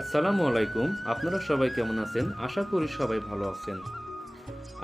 আসসালামু আলাইকুম, আপনারা সবাই কেমন আছেন? আশা করি সবাই ভালো আছেন।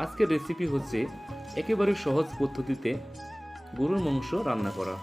আজকের রেসিপি হচ্ছে একেবারে সহজ পদ্ধতিতে গরুর মাংস রান্না করা।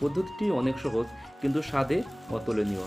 পদ্ধতিটি অনেক সহজ, কিন্তু স্বাদে অতুলনীয়।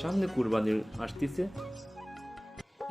সামনে কুরবানির আসতেছে।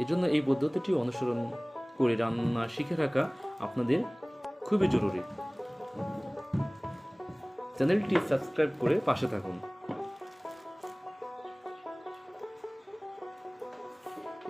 এজন্য এই পদ্ধতিটি অনুসরণ করে রান্না শিখে রাখা আপনাদের খুবই জরুরি। চ্যানেলটি সাবস্ক্রাইব করে পাশে থাকুন।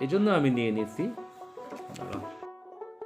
এজন্য আমি নিয়ে নিয়েছি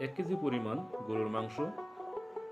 এক কেজি পরিমাণ গরুর মাংস,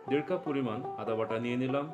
দেড় কাপ পরিমাণ আদা বাটা নিয়ে নিলাম।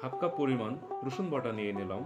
হাফ কাপ পরিমাণ রসুন বাটা নিয়ে নিলাম।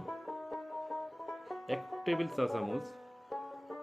এক টেবিল চা চামচ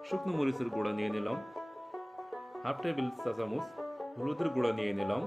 শুকনো মরিচের গুঁড়া নিয়ে নিলাম। হাফ টেবিল চা চামচ হলুদের গুঁড়া নিয়ে নিলাম।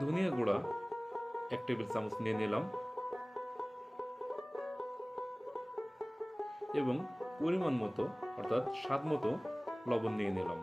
ধনিয়া গুঁড়া এক টেবিল চামচ নিয়ে নিলাম। এবং পরিমাণ মতো, অর্থাৎ স্বাদ মতো লবণ নিয়ে নিলাম।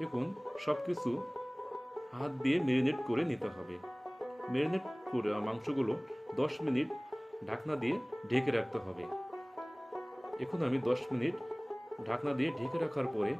এখন সব কিছু হাত দিয়ে মেরিনেট করে নিতে হবে। মেরিনেট করে মাংসগুলো দশ মিনিট ঢাকনা দিয়ে ঢেকে রাখতে হবে। এখন আমি দশ মিনিট ঢাকনা দিয়ে ঢেকে রাখার পরে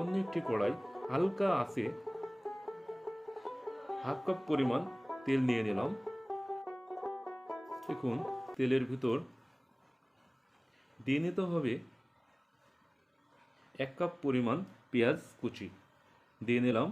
অন্য একটি কড়াই হালকা আছে হাফ কাপ পরিমাণ তেল নিয়ে নিলাম। দেখুন তেলের ভিতর দিয়ে নিতে হবে এক কাপ পরিমাণ পেঁয়াজ কুচি। দিয়ে নিলাম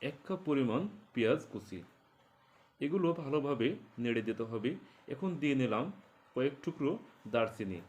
এক কাপ পরিমাণ পেঁয়াজ কুচি। এগুলো ভালোভাবে নেড়ে দিতে হবে। এখন দিয়ে নিলাম কয়েক টুকরো দারচিনি।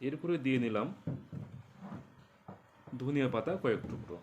এরপরে দিয়ে নিলাম ধনিয়া পাতা কয়েক টুকরো।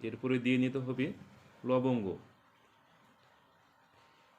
এরপরে দিয়ে নিতে হবে লবঙ্গ।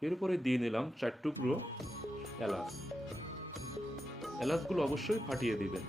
এরপরে দিয়ে নিলাম চার টুকরো এলাচ। এলাচগুলো অবশ্যই ফাটিয়ে দিবেন।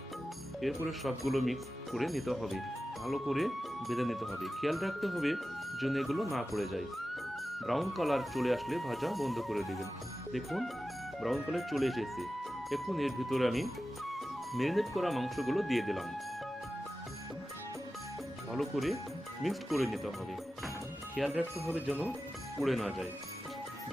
এরপরে সবগুলো মিক্স করে নিতে হবে। ভালো করে বেঁধে নিতে হবে। খেয়াল রাখতে হবে যেন এগুলো না পড়ে যায়। ব্রাউন কালার চলে আসলে ভাজা বন্ধ করে দিবেন। দেখুন ব্রাউন কালার চলে এসেছে। এখন এর ভিতরে আমি ম্যারিনেট করা মাংসগুলো দিয়ে দিলাম। ভালো করে মিক্সড করে নিতে হবে। খেয়াল রাখতে হবে যেন পুড়ে না যায়।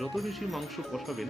যত বেশি মাংস কষাবেন,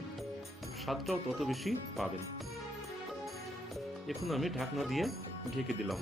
স্বাদটাও তত বেশি পাবেন। এখন আমি ঢাকনা দিয়ে ঢেকে দিলাম।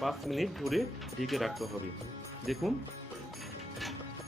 পাঁচ মিনিট ধরে ঢেকে রাখতে হবে। দেখুন,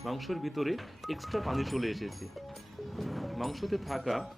মাংসের ভিতরে এক্সট্রা পানি চলে এসেছে। মাংসতে থাকা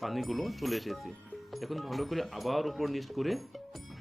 পানিগুলো চলে এসেছে। এখন ভালো করে আবার উপর নিচ করে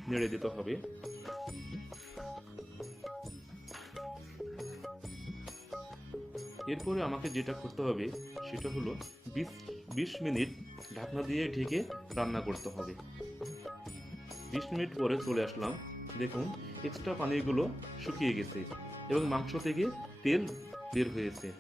নেড়ে দিতে হবে। এরপরে আমাকে যেটা করতে হবে, সেটা হলো বিশ বিশ মিনিট ঢাকনা দিয়ে ঢেকে রান্না করতে হবে। বিশ মিনিট পরে চলে আসলাম, দেখুন এক্সট্রা পানিগুলো শুকিয়ে গেছে এবং মাংস থেকে তেল বের হয়েছে।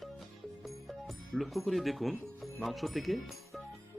লক্ষ্য করে দেখুন, মাংস থেকে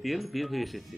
তেল বের হয়ে এসেছে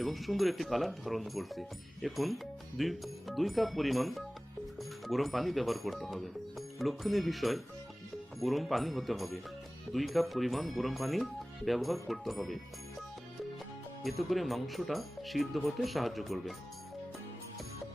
এবং সুন্দর একটি কালার ধারণ করছে। এখন দুই দুই কাপ পরিমাণ গরম পানি ব্যবহার করতে হবে। লক্ষণীয় বিষয়, গরম পানি হতে হবে। দুই কাপ পরিমাণ গরম পানি ব্যবহার করতে হবে। এতে করে মাংসটা সিদ্ধ হতে সাহায্য করবে।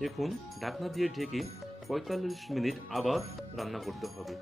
এখন ঢাকনা দিয়ে ঢেকে পঁয়তাল্লিশ মিনিট আবার রান্না করতে হবে।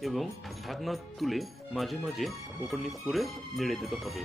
এবং ঢাকনা তুলে মাঝে মাঝে ওপর নিচ করে নেড়ে দিতে হবে।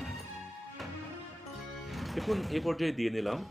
এখন এ পর্যায়ে দিয়ে নিলাম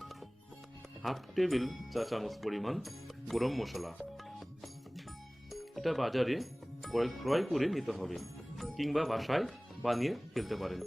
হাফ টেবিল চা চামচ পরিমাণ গরম মশলা। এটা বাজারে ক্রয় করে নিতে হবে কিংবা বাসায় বানিয়ে ফেলতে পারেন।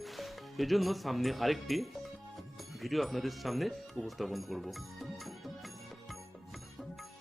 এজন্য সামনে আরেকটি ভিডিও আপনাদের সামনে উপস্থাপন করব।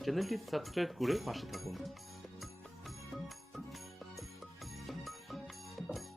চ্যানেলটি সাবস্ক্রাইব করে পাশে থাকুন।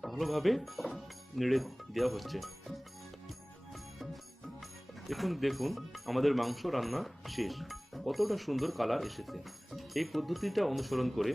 ভালোভাবে নেড়ে দেওয়া হচ্ছে। এখন দেখুন, আমাদের মাংস রান্না শেষ। কতটা সুন্দর কালার এসেছে। এই পদ্ধতিটা অনুসরণ করে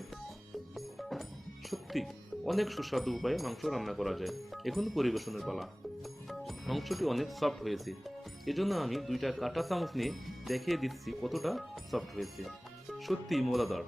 সত্যি অনেক সুস্বাদু উপায়ে মাংস রান্না করা যায়। এখন পরিবেশনের পালা। মাংসটি অনেক সফট হয়েছে। এজন্য আমি দুইটা কাটা চামচ নিয়ে দেখিয়ে দিচ্ছি কতটা সফট হয়েছে। সত্যি মজাদার।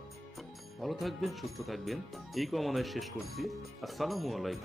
ভালো থাকবেন, সুস্থ থাকবেন। এই কামনায় শেষ করছি। আসসালামু আলাইকুম।